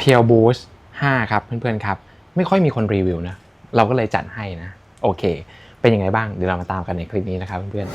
p u r e Boost 5 ครับเพื่อนๆครับ ไม่ค่อยมีคนรีวิวนะ เราก็เลยจัดให้นะ โอเค เป็นยังไงบ้าง เดี๋ยวเรามาตามกันในคลิปนี้นะครับเพื่อนๆ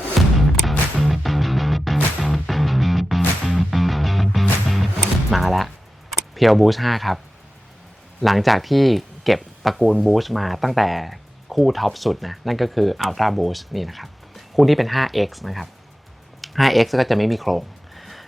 มาแล้ว p u r e Boost 5 ครับ หลังจากที่เก็บตระกูล Boost มาตั้งแต่คู่ท็อปสุดนะ นั่นก็คือ Ultra Boost นี่นะครับ คู่ที่เป็น 5x นะครับ 5x ก็จะไม่มีโครง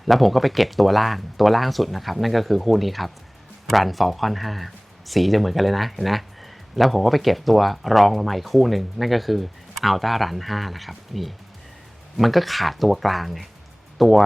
แล้วผมก็ไปเก็บตัวล่างตัวล่างสุดนะครับ นั่นก็คือคู่นี้ครับ Run Falcon 5 สีจะเหมือนกันเลยนะเห็นไหมแล้วผมก็ไปเก็บตัวรองลงมาอีกคู่หนึ่งนั่นก็คือ Ultra Run 5 นะครับนี่มันก็ขาดตัวกลางไงตัว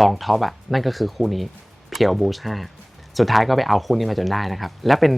รองท็อปอะนั่นก็คือคู่นี้ p u r e Boost 5 สุดท้ายก็ไปเอาคู่นี้มาจนได้นะครับ และเป็น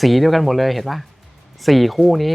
สีเดียวกันหมดเลยเห็นปะสี่คู่นี้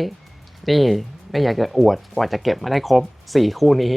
นี่ไม่อยากจะอวดกว่าจะเก็บมาได้ครบสี่คู่นี้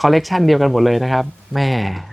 คอลเลกชันเดียวกันหมดเลยนะครับแม่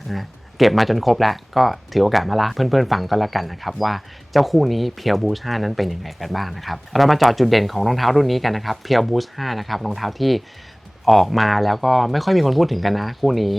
นะ เก็บมาจนครบแล้ว ก็ถือโอกาสมาละเพื่อนๆฟังก็แล้วกันนะครับ ว่าเจ้าคู่นี้เพียวบูช5นั้นเป็นยังไงกันบ้างนะครับ เรามาจอดจุดเด่นของรองเท้ารุ่นนี้กันนะครับเพียวบูช5นะครับรองเท้าที่ออกมาแล้วก็ไม่ค่อยมีคนพูดถึงกันนะ คู่นี้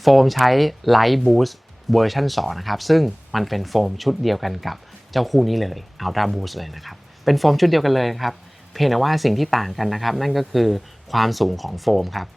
โฟมใช้ Light Boost เวอร์ชัน2นะครับซึ่งมันเป็นโฟมชุดเดียวกันกับเจ้าคู่นี้เลย Ultra Boost เลยนะครับเป็นโฟมชุดเดียวกันเลยนะครับเพียงแต่ว่าสิ่งที่ต่างกันนะครับ นั่นก็คือความสูงของโฟมครับ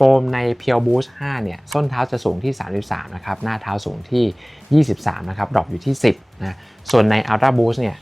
โฟมใน Pure Boost 5 เนี่ย ส้นเท้าจะสูงที่ 33 นะครับ หน้าเท้าสูงที่ 23 นะครับ ดรอปอยู่ที่ 10 นะ ส่วนใน Ultra Boost เนี่ย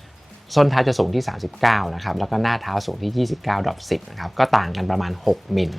ส้นเท้าจะสูงที่ 39 นะครับ แล้วก็หน้าเท้าสูงที่ 29 ดรอป 10 นะครับ ก็ต่างกันประมาณ 6 มิล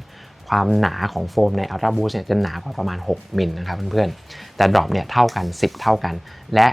ความหนาของโฟมใน Ultra Boost เนี่ยจะหนากว่าประมาณ 6 มิลนะครับเพื่อนๆ แต่ดรอปเนี่ยเท่ากัน 10 เท่ากัน และ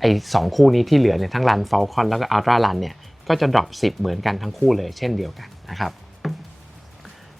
ไอ้สองคู่นี้ที่เหลือเนี่ยทั้ง Run Falcon แล้วก็ Ultra Run เนี่ยก็จะดรอป10 เหมือนกันทั้งคู่เลยเช่นเดียวกันนะครับ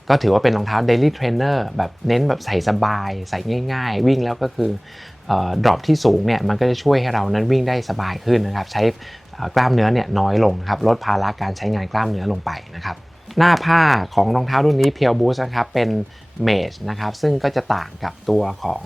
ก็ถือว่าเป็นรองเท้า daily trainer แบบเน้นแบบใส่สบาย ใส่ง่าย ๆ วิ่งแล้วก็คือดรอปที่สูงเนี่ยมันก็จะช่วยให้เรานั้นวิ่งได้สบายขึ้นนะครับ ใช้กล้ามเนื้อเนี่ยน้อยลงนะครับลดภาระการใช้งานกล้ามเนื้อลงไปนะครับหน้าผ้าของรองเท้ารุ่นนี้ Pure Boost นะครับเป็น Mesh นะครับซึ่งก็จะต่างกับตัวของ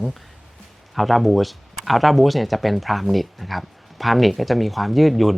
Ultra Boost Ultra Boost เนี่ยจะเป็น Prime Knit นะครับ Prime Knit ก็จะมีความยืดหยุ่น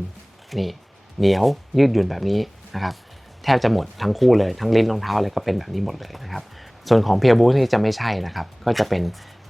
นี่เหนียวยืดหยุ่นแบบนี้นะครับ แทบจะหมดทั้งคู่เลยทั้งลิ้นรองเท้าอะไรก็เป็นแบบนี้หมดเลยนะครับส่วนของ Pure Boost นี่จะไม่ใช่นะครับก็จะเป็น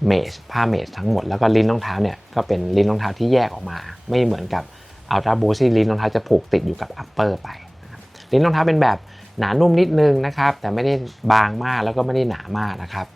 เมชผ้าเมชทั้งหมดแล้วก็ลิ้นรองเท้าเนี่ยก็เป็นลิ้นรองเท้าที่แยกออกมา ไม่เหมือนกับ Ultra Boost ที่ลิ้นรองเท้าจะผูกติดอยู่กับ upper ไปนะครับลิ้นรองเท้าเป็นแบบหนานุ่มนิดนึงนะครับแต่ไม่ได้บางมากแล้วก็ไม่ได้หนามากนะครับ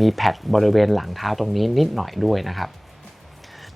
มีแพดบริเวณหลังเท้าตรงนี้นิดหน่อยด้วยนะครับ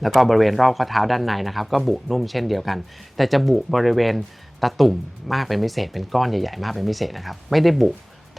แล้วก็บริเวณรอบข้อเท้าด้านในนะครับ ก็บุนุ่มเช่นเดียวกัน แต่จะบุบริเวณ ตะตุ่มมากเป็นพิเศษ เป็นก้อนใหญ่ๆ มากเป็นพิเศษนะครับ ไม่ได้บุ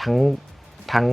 ทั้งทั้ง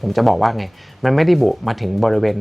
ผมจะบอกว่าไง มันไม่ได้บุมาถึงบริเวณ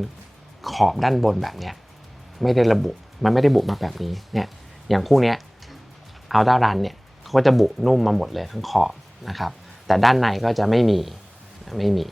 ขอบด้านบนแบบเนี้ยไม่ได้ระบุมันไม่ได้บุมาแบบนี้เนี่ยอย่างคู่เนี้ยเอาด้ารันเนี่ยเขาก็จะบุนุ่มมาหมดเลยทั้งขอบนะครับแต่ด้านในก็จะไม่มีไม่มี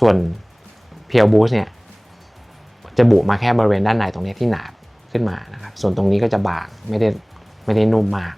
ส่วนเพียวบูสเนี่ยจะบุมาแค่บริเวณด้านในตรงนี้ที่หนาขึ้นมานะครับส่วนตรงนี้ก็จะบางไม่ได้ไม่ได้นุ่มมาก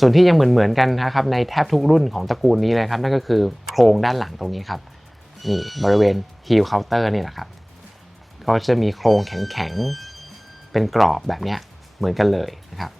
ส่วนที่ยังเหมือนเหมือนกันนะครับในแทบทุกรุ่นของตระกูลนี้เลยครับนั่นก็คือโครงด้านหลังตรงนี้ครับนี่บริเวณฮีลเคาน์เตอร์นี่แหละครับก็จะมีโครงแข็งๆเป็นกรอบแบบนี้เหมือนกันเลยนะครับ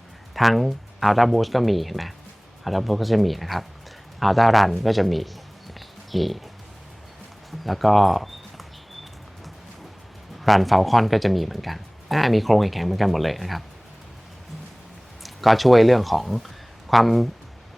ทั้ง Ultra Boost ก็มีเห็นไหม Ultra Boost ก็จะมีนะครับ Ultra Run ก็จะมีมีแล้วก็ Run Falcon ก็จะมีเหมือนกันน่ามีโครงแข็งๆเหมือนกันหมดเลยนะครับ ก็ช่วยเรื่องของ ความ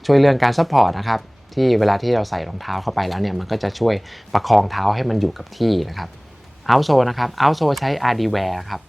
ช่วยเรื่องการซัพพอร์ตนะครับที่เวลาที่เราใส่รองเท้าเข้าไปแล้วเนี่ยมันก็จะช่วยประคองเท้าให้มันอยู่กับที่นะครับเอาโซนะครับเอาโซใช้ RD Wear ครับ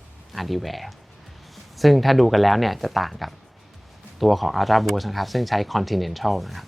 RD Wear ซึ่งถ้าดูกันแล้วเนี่ยจะต่างกับตัวของ Ultra Boost นะครับซึ่งใช้ Continental นะครับ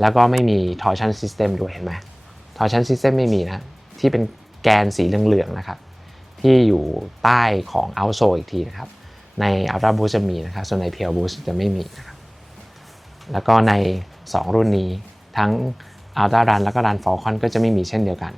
แล้วก็ไม่มี torsion system ด้วยเห็นไหม torsion system ไม่มีนะที่เป็นแกนสีเหลืองๆนะครับที่อยู่ใต้ของ outsole อีกทีนะครับใน Ultra Boost จะมีนะครับส่วนใน Pure Boost จะไม่มีนะครับ แล้วก็ใน 2 รุ่นนี้ทั้ง Ultra Run แล้วก็ Run Falcon ก็จะไม่มีเช่นเดียวกัน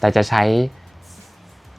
แต่จะใช้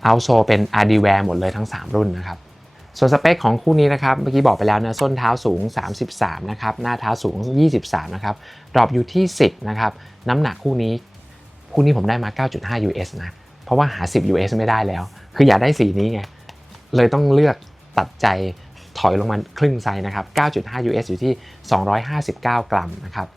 outsole เป็น RD Wear หมดเลยทั้ง 3 รุ่นนะครับ ส่วนสเปคของคู่นี้นะครับ เมื่อกี้บอกไปแล้วนะส้นเท้าสูง 33 นะครับ หน้าเท้าสูง 23 นะครับ ดรอปอยู่ที่ 10 นะครับ น้ำหนักคู่นี้ คู่นี้ผมได้มา 9.5 US นะ เพราะว่าหา 10 US ไม่ได้แล้ว คืออยากได้สีนี้ไง เลยต้องเลือกตัดใจ ถอยลงมาครึ่งไซส์นะครับ 9.5 US อยู่ที่ 259 กรัมนะครับ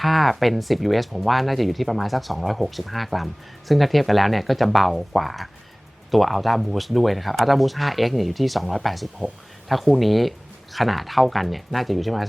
ถ้าเป็น 10 US ผมว่าน่าจะอยู่ที่ประมาณสัก 265 กรัม ซึ่งถ้าเทียบกันแล้วเนี่ยก็จะเบากว่าตัว Ultra Boost ด้วยนะครับ Ultra Boost 5X เนี่ยอยู่ที่ 286 ถ้าคู่นี้ขนาดเท่ากันเนี่ยน่าจะอยู่ที่ประมาณ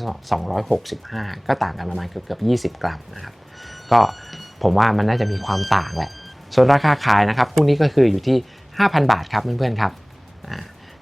265 ก็ต่างกันประมาณเกือบเกือบ20 กรัมนะครับ ก็ผมว่ามันน่าจะมีความต่างแหละ ส่วนราคาขายนะครับคู่นี้ก็คืออยู่ที่ 5,000 บาทครับเพื่อนๆครับอ่า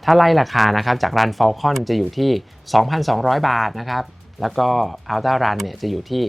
ถ้าไล่ราคานะครับจากรัน Falcon จะอยู่ที่ 2,200 บาทนะครับ แล้วก็ Ultra Run เนี่ยจะอยู่ที่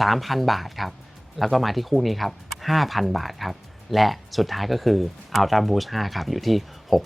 3,000 บาทครับ แล้วก็มาที่คู่นี้ครับ 5,000 บาทครับ และสุดท้ายก็คือ Ultra Boost 5 ครับอยู่ที่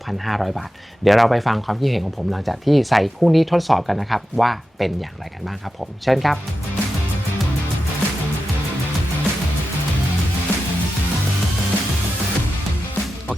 6,500 บาท เดี๋ยวเราไปฟังความคิดเห็นของผมหลังจากที่ใส่คู่นี้ทดสอบกันนะครับ ว่าเป็นอย่างไรกันบ้างครับผม เชิญครับ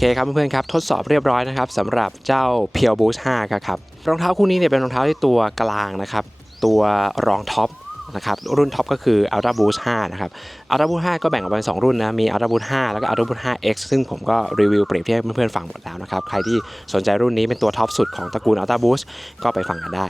เคครับเพื่อนๆครับทดสอบเรียบร้อยนะครับสำหรับเจ้า p u r e Boost 5ครับรองเท้าคู่นี้เนี่ยเป็นรองเท้าที่ตัวกลางนะครับตัวรองท็อปนะครับรุ่นท็อปก็คือ Ultra Boost 5นะครับ Ultra Boost 5 ก็แบ่งออกเป็น 2 รุ่นนะมี Ultra Boost 5 แล้วก็ Ultra Boost 5X ซึ่งผมก็รีวิวเปรียบเทียบเพื่อนๆฟังหมดแล้วนะครับ ใครที่สนใจรุ่นนี้เป็นตัวท็อปสุดของตระกูล Ultra Boost ก็ไปฟังกันได้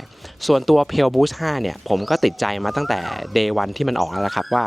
ส่วนตัว p u r e Boost 5 เนี่ย ผมก็ติดใจมาตั้งแต่ day 1ที่มันออกแล้วครับว่า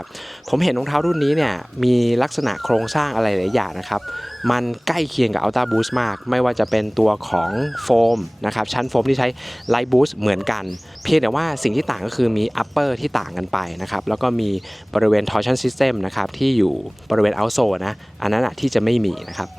ผมเห็นรองเท้ารุ่นนี้เนี่ยมีลักษณะโครงสร้างอะไรหลายอย่างนะครับ มันใกล้เคียงกับ Ultra Boost มาก ไม่ว่าจะเป็นตัวของโฟมนะครับชั้นโฟมที่ใช้ Light Boost เหมือนกัน เพียงแต่ว่าสิ่งที่ต่างก็คือมี upper ที่ต่างกันไปนะครับแล้วก็มีบริเวณ torsion system นะครับที่อยู่บริเวณ outsole นะอันนั้นอะที่จะไม่มีนะครับ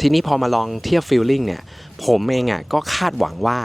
ทีนี้พอมาลองเทียบฟีลลิ่งเนี่ย ผมเองอะก็คาดหวังว่า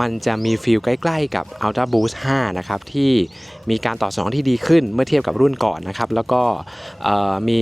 มันจะมีฟีลใกล้ๆกับ Ultra Boost 5 นะครับ ที่มีการต่อสนองที่ดีขึ้นเมื่อเทียบกับรุ่นก่อนนะครับ แล้วก็มี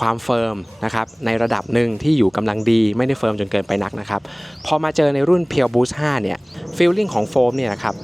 ความเฟิร์มนะครับในระดับหนึ่งที่อยู่กำลังดีไม่ได้เฟิร์มจนเกินไปนักนะครับ พอมาเจอในรุ่น Pure Boost 5 เนี่ยฟีลลิ่งของโฟมเนี่ยนะครับ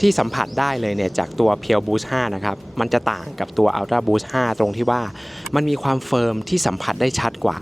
ที่สัมผัสได้เลยเนี่ยจากตัว Pure Boost 5 นะครับ มันจะต่างกับตัว Ultra Boost 5 ตรงที่ว่ามันมีความเฟิร์มที่สัมผัสได้ชัดกว่า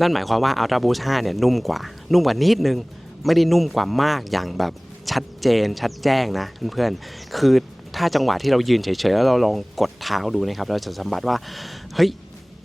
นั่นหมายความว่า Ultra Boost 5เนี่ยนุ่มกว่า นุ่มกว่านิดนึง ไม่ได้นุ่มกว่ามากอย่างแบบชัดเจนชัดแจ้งนะเพื่อนๆ คือถ้าจังหวะที่เรายืนเฉยๆ แล้วเราลองกดเท้าดูนะครับเราจะสัมผัสว่าเฮ้ย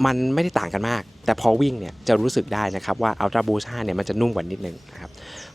มันไม่ได้ต่างกันมาก แต่พอวิ่งเนี่ยจะรู้สึกได้นะครับว่า Ultra Boost 5เนี่ยมันจะนุ่มกว่านิดนึงนะครับ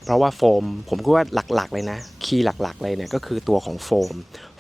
เพราะว่าโฟม ผมก็ว่าหลักๆเลยนะ คีย์หลักๆเลยเนี่ยก็คือตัวของโฟม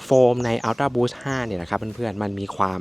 โฟมใน Ultra Boost 5 เนี่ยนะครับเพื่อนๆ มันมีความ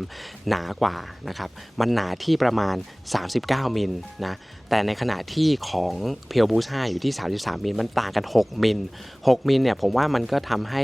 หนากว่านะครับ มันหนาที่ประมาณ 39 มิลนะ แต่ในขณะที่ของ Pure Boost 5 อยู่ที่ 33 มิล มันต่างกัน 6 มิล 6 มิลเนี่ยผมว่ามันก็ทำให้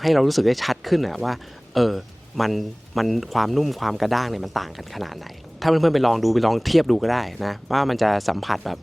ให้เรารู้สึกได้ชัดขึ้นอะว่า เออ มันมันความนุ่มความกระด้างเนี่ยมันต่างกันขนาดไหน ถ้าเพื่อนๆไปลองดูไปลองเทียบดูก็ได้นะว่ามันจะสัมผัสแบบ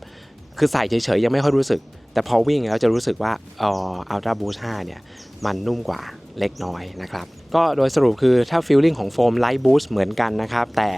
คือใส่เฉยๆยังไม่ค่อยรู้สึก แต่พอวิ่งแล้วจะรู้สึกว่าเอ่อ Ultra Boost 5เนี่ยมันนุ่มกว่าเล็กน้อยนะครับ ก็โดยสรุปคือถ้าฟีลลิ่งของโฟม Light Boost เหมือนกันนะครับ แต่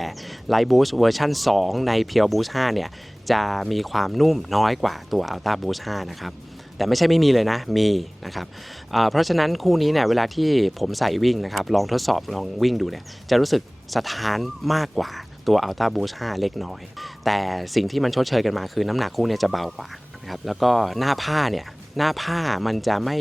Light Boost เวอร์ชัน2 ใน Pure Boost 5เนี่ยจะมีความนุ่มน้อยกว่าตัว Ultra Boost 5นะครับแต่ไม่ใช่ไม่มีเลยนะ มีนะครับเอ่อเพราะฉะนั้นคู่นี้เนี่ยเวลาที่ผมใส่วิ่งนะครับ ลองทดสอบลองวิ่งดูเนี่ย จะรู้สึกสถานมากกว่าตัว Ultra Boost 5 เล็กน้อย แต่สิ่งที่มันชดเชยกันมาคือน้ำหนักคู่เนี่ยจะเบากว่า นะครับแล้วก็หน้าผ้าเนี่ยหน้าผ้ามันจะไม่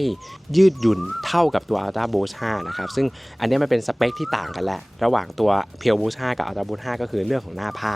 ยืดหยุ่นเท่ากับตัว Ultra Boost 5นะครับซึ่งอันนี้มันเป็นสเปคที่ต่างกันแหละ ระหว่างตัว Pure Boost 5กับ Ultra Boost 5ก็คือเรื่องของหน้าผ้า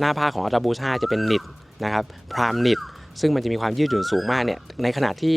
หน้าผ้าของ Ultra Boost 5จะเป็นนิดนะครับพรามนิดซึ่งมันจะมีความยืดหยุ่นสูงมากเนี่ยในขณะที่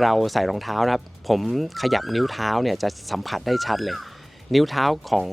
เราใส่รองเท้านะครับผมขยับนิ้วเท้าเนี่ยจะสัมผัสได้ชัดเลย นิ้วเท้าของ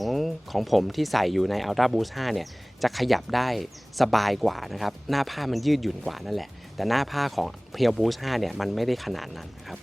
ของผมที่ใส่อยู่ใน Ultra Boost 5เนี่ยจะขยับได้สบายกว่านะครับหน้าผ้ามันยืดหยุ่นกว่านั่นแหละ แต่หน้าผ้าของ Pure Boost 5เนี่ยมันไม่ได้ขนาดนั้นนะครับ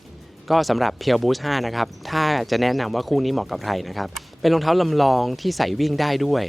ก็สำหรับ Pure Boost 5นะครับถ้าจะแนะนำว่าคู่นี้เหมาะกับใครนะครับเป็นรองเท้าลำลองที่ใส่วิ่งได้ด้วย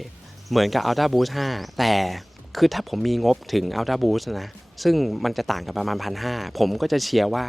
เหมือนกับ Ultra Boost 5 แต่คือถ้าผมมีงบถึง Ultra Boost นะซึ่งมันจะต่างกันประมาณพันหผมก็จะเชียร์ว่า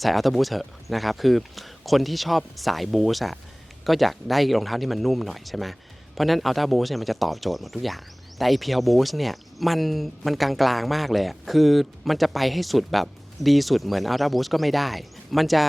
ใส่ Ultra Boost เถอะนะครับ คือคนที่ชอบสาย Boost อะก็อยากได้รองเท้าที่มันนุ่มหน่อยใช่ไหมเพราะฉะนั้น Ultra Boost เนี่ยมันจะตอบโจทย์หมดทุกอย่าง แต่ไอ Pure Boost เนี่ยมันมันกลางๆมากเลยอะคือมันจะไปให้สุดแบบดีสุดเหมือน Ultra Boost ก็ไม่ได้ มันจะ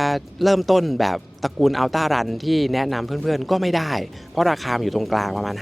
เริ่มต้นแบบตระกูล Ultra Run ที่แนะนำเพื่อนๆก็ไม่ได้ เพราะราคามอยู่ตรงกลางประมาณ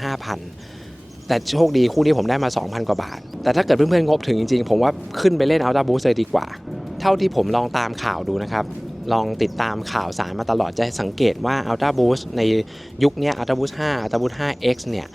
5,000 แต่โชคดีคู่นี้ผมได้มา 2,000 กว่าบาท แต่ถ้าเกิดเพื่อนๆงบถึงจริงๆ ผมว่าขึ้นไปเล่น Ultra Boost เลยดีกว่า เท่าที่ผมลองตามข่าวดูนะครับ ลองติดตามข่าวสารมาตลอดจะสังเกตว่า Ultra Boost ในยุคนี้ย Ultra Boost 5 Ultra Boost 5X เนี่ย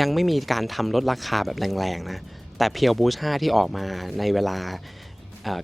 ยังไม่มีการทำลดราคาแบบแรงๆนะ แต่ Pure Boost 5ที่ออกมาในเวลา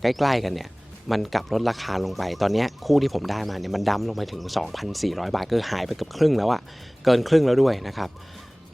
ใกล้ๆกันเนี่ย มันกลับลดราคาลงไป ตอนนี้คู่ที่ผมได้มาเนี่ยมันดั้มลงไปถึง 2,400 บาท ก็หายไปเกือบครึ่งแล้วอะเกินครึ่งแล้วด้วยนะครับ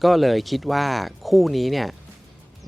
ก็เลยคิดว่าคู่นี้เนี่ย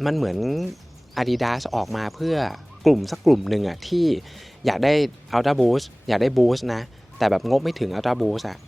มันเหมือน Adidas ออกมาเพื่อกลุ่มสักกลุ่มหนึ่งอะที่อยากได้ Ultra Boost อยากได้ Boost นะ แต่แบบงบไม่ถึง Ultra Boost อะ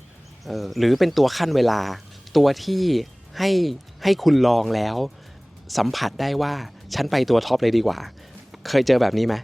หรือเป็นตัวขั้นเวลาตัวที่ ให้ให้คุณลองแล้วสัมผัสได้ว่าฉันไปตัวท็อปเลยดีกว่า เคยเจอแบบนี้ไหม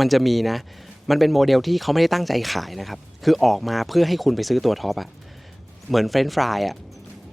มันจะมีนะ มันเป็นโมเดลที่เขาไม่ได้ตั้งใจขายนะครับ คือออกมาเพื่อให้คุณไปซื้อตัวท็อปอะเหมือนเฟรนฟรายอะ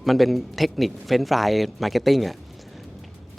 มันเป็นเทคนิคเฟรนฟรายมาร์เก็ตติ้งอะ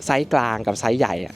ไซส์กลางกับไซส์ใหญ่อะ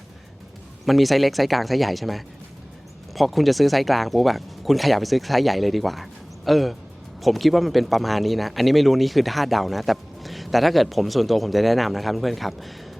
มันมีไซส์เล็กไซส์กลางไซส์ใหญ่ใช่ไหมพอคุณจะซื้อไซส์กลางปุ๊บอะคุณขยับไปซื้อไซส์ใหญ่เลยดีกว่า เออ ผมคิดว่ามันเป็นประมาณนี้นะ อันนี้ไม่รู้นี่คือท่าเดานะ แต่แต่ถ้าเกิดผมส่วนตัวผมจะแนะนำนะครับเพื่อนๆครับ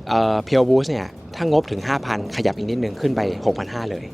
เอ่อพียวบูสเนี่ยถ้างบถึง 5,000 ขยับอีกนิดนึงขึ้นไป 6,500 เลย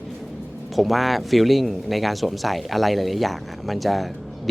ผมว่าฟีลลิ่งในการสวมใส่อะไรหลาย ๆ อย่างอะมันจะ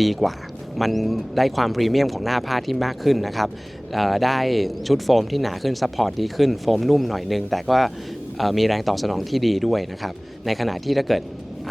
ดีกว่า มันได้ความพรีเมียมของหน้าผ้าที่มากขึ้นนะครับได้ชุดโฟมที่หนาขึ้นซัพพอร์ตดีขึ้นโฟมนุ่มหน่อยนึง แต่ก็มีแรงต่อสนองที่ดีด้วยนะครับในขณะที่ถ้าเกิด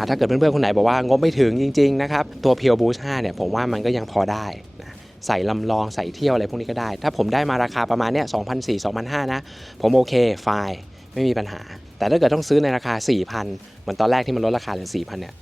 ถ้าเกิดเพื่อนๆ คนไหนบอกว่างบไม่ถึงจริงๆนะครับตัว Pure Boost 5เนี่ยผมว่ามันก็ยังพอได้นะใส่ลำลองใส่เที่ยวอะไรพวกนี้ก็ได้ ถ้าผมได้มาราคาประมาณเนี้ย2,400 2,500 นะ ผมโอเคไฟล์ไม่มีปัญหา แต่ถ้าเกิดต้องซื้อในราคา 4,000 เหมือนตอนแรกที่มันลดราคาเหลือ 4,000 เนี่ย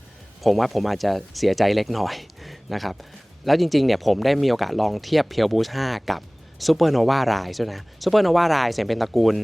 ผมว่าผมอาจจะเสียใจเล็กน้อยนะครับ แล้วจริงๆ เนี่ยผมได้มีโอกาสลองเทียบ Pure Boost 5กับ Supernova Rise ด้วยนะ Supernova Rise เนี่ยเป็นตระกูล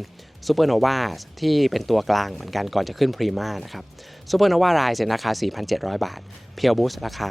ซูเปอร์โนวาที่เป็นตัวกลางเหมือนกันก่อนจะขึ้นพรีมานะครับซูเปอร์โนวารายเซ็นราคา 4,700 บาท เพียวบูสราคา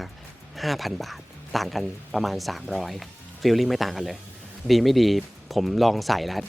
5,000 บาท ต่างกันประมาณ 300ฟีลลิ่งไม่ต่างกันเลย ดีไม่ดีผมลองใส่แล้ว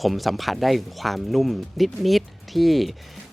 ผมสัมผัสได้ถึงความนุ่มนิดๆที่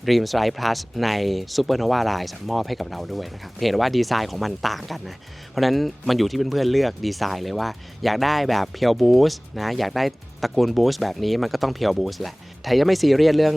Dream Strike Plus ใน Supernova Rise มอบให้กับเราด้วยนะครับเพียงแต่ว่าดีไซน์ของมันต่างกันนะ เพราะนั้นมันอยู่ที่เพื่อนๆเลือกดีไซน์เลยว่า อยากได้แบบ Pure Boost นะอยากได้ตระกูล Boost แบบนี้มันก็ต้อง Pure Boost แหละถ้าจะไม่ซีเรียสเรื่อง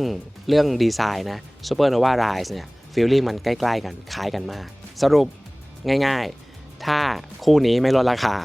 เรื่องดีไซน์นะ Supernova Rise เนี่ยฟีลลิ่งมันใกล้ๆกันคล้ายกันมาก สรุปง่ายๆ ถ้าคู่นี้ไม่ลดราคา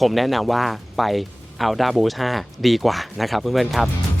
ผมแนะนำว่าไป Ultra Boost 5ดีกว่านะครับเพื่อนๆครับ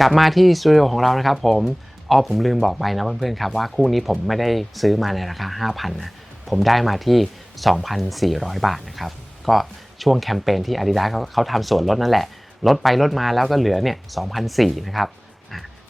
กลับมาที่สตูดิโอของเรานะครับผมอ๋อผมลืมบอกไปนะเพื่อนๆครับว่าคู่นี้ผมไม่ได้ซื้อมาในราคา 5,000 นะ ผมได้มาที่ 2,400 บาทนะครับ ก็ช่วงแคมเปญที่ Adidas เขาเขาทำส่วนลดนั่นแหละ ลดไปลดมาแล้วก็เหลือเนี่ย2,400นะครับ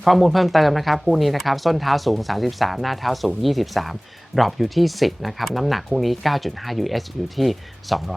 ข้อมูลเพิ่มเติมนะครับคู่นี้นะครับส้นเท้าสูง 33 หน้าเท้าสูง 23 ดรอปอยู่ที่ 10นะครับน้ำหนักคู่นี้ 9.5 US อยู่ที่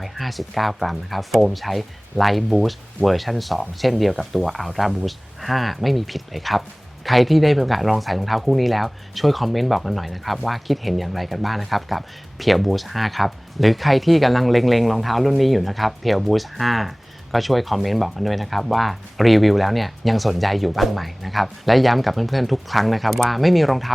259 กรัมนะครับโฟมใช้ Light Boost เวอร์ชัน2 เช่นเดียวกับตัว Ultra Boost 5 ไม่มีผิดเลยครับ ใครที่ได้มีโอกาสลองใส่รองเท้าคู่นี้แล้ว ช่วยคอมเมนต์บอกกันหน่อยนะครับ ว่าคิดเห็นอย่างไรกันบ้างนะครับ กับ p u r e Boost 5ครับ หรือใครที่กำลังเล็งๆรองเท้ารุ่นนี้อยู่นะครับ p u r e Boost 5ก็ช่วยคอมเมนต์บอกกันด้วยนะครับว่ารีวิวแล้วเนี่ยยังสนใจอยู่บ้างไหมนะครับและย้ำกับเพื่อนๆทุกครั้งนะครับว่าไม่มีรองเท้า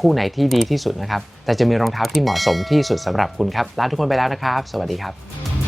คู่ไหนที่ดีที่สุดนะครับแต่จะมีรองเท้าที่เหมาะสมที่สุดสำหรับคุณครับลาทุกคนไปแล้วนะครับ สวัสดีครับ